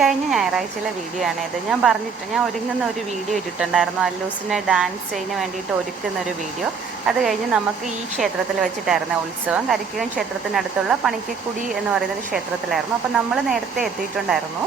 കഴിഞ്ഞ ഞായറാഴ്ചയിലെ വീഡിയോ ആണ് ഇത്. ഞാൻ പറഞ്ഞിട്ട് ഞാൻ ഒരുങ്ങുന്ന ഒരു വീഡിയോ ഇട്ടിട്ടുണ്ടായിരുന്നു. അല്ലൂസിനെ ഡാൻസിന് വേണ്ടിയിട്ട് ഒരുക്കുന്ന ഒരു വീഡിയോ അത് കഴിഞ്ഞ് നമുക്ക് ഈ ക്ഷേത്രത്തിൽ വെച്ചിട്ടായിരുന്നു ഉത്സവം. കരിക്കുകം ക്ഷേത്രത്തിനടുത്തുള്ള പണിക്കക്കുടി എന്ന് പറയുന്ന ഒരു ക്ഷേത്രത്തിലായിരുന്നു. അപ്പോൾ നമ്മൾ നേരത്തെ എത്തിയിട്ടുണ്ടായിരുന്നു.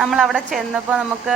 നമ്മൾ അവിടെ ചെന്നപ്പോൾ നമുക്ക്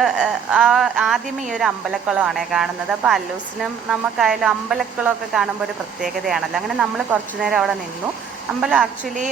ആദ്യമേ ഈ ഒരു അമ്പലക്കുളമാണ് കാണുന്നത്. അപ്പോൾ അല്ലൂസിനും നമുക്കായാലും അമ്പലക്കുളമൊക്കെ കാണുമ്പോൾ ഒരു പ്രത്യേകതയാണല്ലോ. അങ്ങനെ നമ്മൾ കുറച്ചു നേരം അവിടെ നിന്നു. അമ്പലം ആക്ച്വലി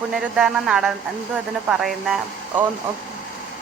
പുനരുദ്ധാരണം നട എന്തോ അതിന് പറയുന്ന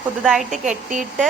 പുതുതായിട്ട് കെട്ടിയിട്ട്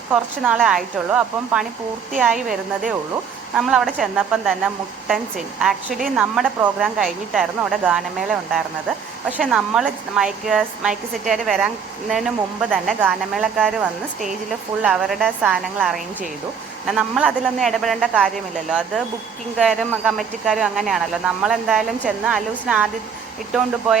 കുറച്ച് നാളെ ആയിട്ടുള്ളൂ. അപ്പം പണി പൂർത്തിയായി വരുന്നതേ ഉള്ളൂ. നമ്മൾ അവിടെ ചെന്നപ്പം തന്നെ മുട്ടൻ സിൻ ആക്ച്വലി നമ്മുടെ പ്രോഗ്രാം കഴിഞ്ഞിട്ടായിരുന്നു അവിടെ ഗാനമേള ഉണ്ടായിരുന്നത്. പക്ഷേ നമ്മൾ മൈക്ക് മൈക്ക് സെറ്റുകാർ വരാനതിന് മുമ്പ് തന്നെ ഗാനമേളക്കാർ വന്ന് സ്റ്റേജിൽ ഫുൾ അവരുടെ സാധനങ്ങൾ അറേഞ്ച് ചെയ്തു. നമ്മൾ അതിലൊന്നും ഇടപെടേണ്ട കാര്യമില്ലല്ലോ. അത് ബുക്കിംഗുകാരും കമ്മിറ്റിക്കാരും അങ്ങനെയാണല്ലോ. നമ്മളെന്തായാലും ചെന്ന് അലൂസിന് ആദ്യം ഇട്ടുകൊണ്ട് പോയ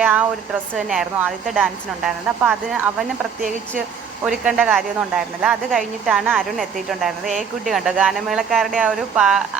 ആ ഒരു ഡ്രസ്സ് തന്നെയായിരുന്നു ആദ്യത്തെ ഡാൻസിനുണ്ടായിരുന്നത് അപ്പോൾ അതിന് അവന് പ്രത്യേകിച്ച് ഒരുക്കേണ്ട കാര്യമൊന്നും ഉണ്ടായിരുന്നില്ല. അത് കഴിഞ്ഞിട്ടാണ് അരുൺ എത്തിയിട്ടുണ്ടായിരുന്നത്. ഏ കുട്ടി കണ്ടോ? ഗാനമേളക്കാരുടെ ആ ഒരു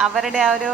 അവരുടെ ആ ഒരു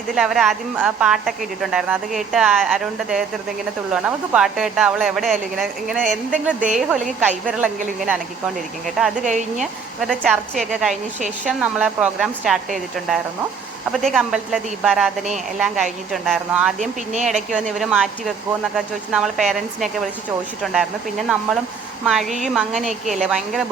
ഇതിൽ ആദ്യം പാട്ടൊക്കെ ഇട്ടിട്ടുണ്ടായിരുന്നു. അത് കേട്ട് അരുണിന്റെ ദേഹത്തിരുന്ന് ഇങ്ങനെ തുള്ളുവാണ്. അവൾക്ക് പാട്ട് കേട്ട് അവൾ എവിടെയായാലും ഇങ്ങനെ ഇങ്ങനെ എന്തെങ്കിലും ദേഹം അല്ലെങ്കിൽ കൈവിരലെങ്കിലും ഇങ്ങനെ അനക്കിക്കൊണ്ടിരിക്കും കേട്ടോ. അത് കഴിഞ്ഞ് ഇവരുടെ ചർച്ചയൊക്കെ കഴിഞ്ഞ ശേഷം നമ്മൾ പ്രോഗ്രാം സ്റ്റാർട്ട് ചെയ്തിട്ടുണ്ടായിരുന്നു. അപ്പോഴത്തേക്ക് അമ്പലത്തിലെ ദീപാരാധനയും എല്ലാം കഴിഞ്ഞിട്ടുണ്ടായിരുന്നു. ആദ്യം പിന്നെ ഇടയ്ക്ക് വന്ന് ഇവർ മാറ്റി വെക്കുമോ എന്നൊക്കെ ചോദിച്ച് നമ്മൾ പേരൻസിനെയൊക്കെ വിളിച്ച് ചോദിച്ചിട്ടുണ്ടായിരുന്നു. പിന്നെ നമ്മളും മഴയും അങ്ങനെയൊക്കെയല്ലേ ഭയങ്കര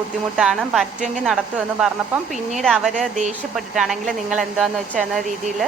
ബുദ്ധിമുട്ടാണ് പറ്റുമെങ്കിൽ നടത്തുമെന്ന് പറഞ്ഞപ്പം പിന്നീട് അവർ ദേഷ്യപ്പെട്ടിട്ടാണെങ്കിൽ നിങ്ങൾ എന്താണെന്ന് വെച്ചാൽ എന്ന രീതിയിൽ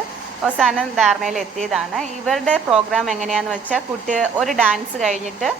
അവസാനം ധാരണയിൽ എത്തിയതാണ്. ഇവരുടെ പ്രോഗ്രാം എങ്ങനെയാന്ന് വെച്ചാൽ കുട്ടി ഒരു ഡാൻസ് കഴിഞ്ഞിട്ട്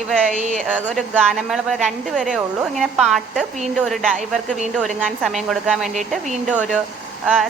ഇവ ഈ ഒരു ഗാനമേള പോലെ രണ്ടുപേരേ ഉള്ളൂ. ഇങ്ങനെ പാട്ട് വീണ്ടും ഒരു ഇവർക്ക് വീണ്ടും ഒരുങ്ങാൻ സമയം കൊടുക്കാൻ വേണ്ടിയിട്ട് വീണ്ടും ഒരു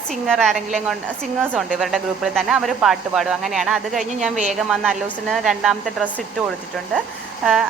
സിംഗർ ആരെങ്കിലും കൊണ്ട് സിംഗേഴ്സ് ഉണ്ട് ഇവരുടെ ഗ്രൂപ്പിൽ തന്നെ. അവർ പാട്ട് പാടും. അങ്ങനെയാണ്. അത് കഴിഞ്ഞ് ഞാൻ വേഗം വന്ന് അല്ലൂസിന് രണ്ടാമത്തെ ഡ്രസ്സ് ഇട്ട് കൊടുത്തിട്ടുണ്ട്.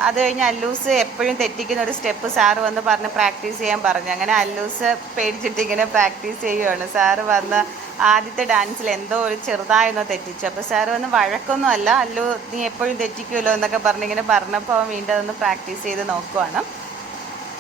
അത് കഴിഞ്ഞ് അല്ലൂസ് എപ്പോഴും തെറ്റിക്കുന്ന ഒരു സ്റ്റെപ്പ് സാറ് വന്ന് പറഞ്ഞ് പ്രാക്ടീസ് ചെയ്യാൻ പറഞ്ഞു. അങ്ങനെ അല്ലൂസ് പേടിച്ചിട്ട് ഇങ്ങനെ പ്രാക്ടീസ് ചെയ്യുകയാണ് സാറ് വന്ന് ആദ്യത്തെ ഡാൻസിൽ എന്തോ ഒരു ചെറുതായൊന്ന് തെറ്റിച്ചു. അപ്പോൾ സാർ വന്ന് വഴക്കൊന്നും അല്ല അല്ലു നീ എപ്പോഴും തെറ്റിക്കുമല്ലോ എന്നൊക്കെ പറഞ്ഞിങ്ങനെ പറഞ്ഞപ്പോൾ അവൻ വീണ്ടും അതൊന്ന് പ്രാക്ടീസ് ചെയ്ത് നോക്കുവാണ്.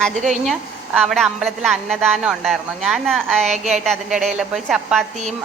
അത് കഴിഞ്ഞ് അവിടെ അമ്പലത്തിൽ അന്നദാനം ഉണ്ടായിരുന്നു. ഞാൻ ഏകയായിട്ട് അതിന്റെ ഇടയിൽ പോയി ചപ്പാത്തിയും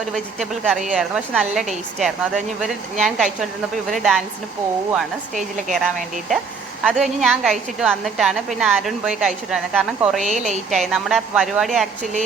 ഒരു വെജിറ്റബിൾ കറിയുമായിരുന്നു. പക്ഷെ നല്ല ടേസ്റ്റ് ആയിരുന്നു. അത് കഴിഞ്ഞ് ഇവർ ഞാൻ കഴിച്ചുകൊണ്ടിരുന്നപ്പോൾ ഇവർ ഡാൻസിന് പോവുകയാണ് സ്റ്റേജിൽ കയറാൻ വേണ്ടിയിട്ട്. അത് കഴിഞ്ഞ് ഞാൻ കഴിച്ചിട്ട് വന്നിട്ടാണ്. പിന്നെ അരുൺ പോയി കഴിച്ചിട്ടാണ്. കാരണം കുറേ ലേറ്റായി നമ്മുടെ പരിപാടി ആക്ച്വലി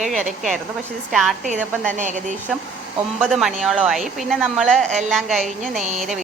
ഏഴരയ്ക്കായിരുന്നു പക്ഷെ ഇത് സ്റ്റാർട്ട് ചെയ്തപ്പം തന്നെ ഏകദേശം ഒമ്പത് മണിയോളമായി പിന്നെ നമ്മൾ എല്ലാം കഴിഞ്ഞ് നേരെ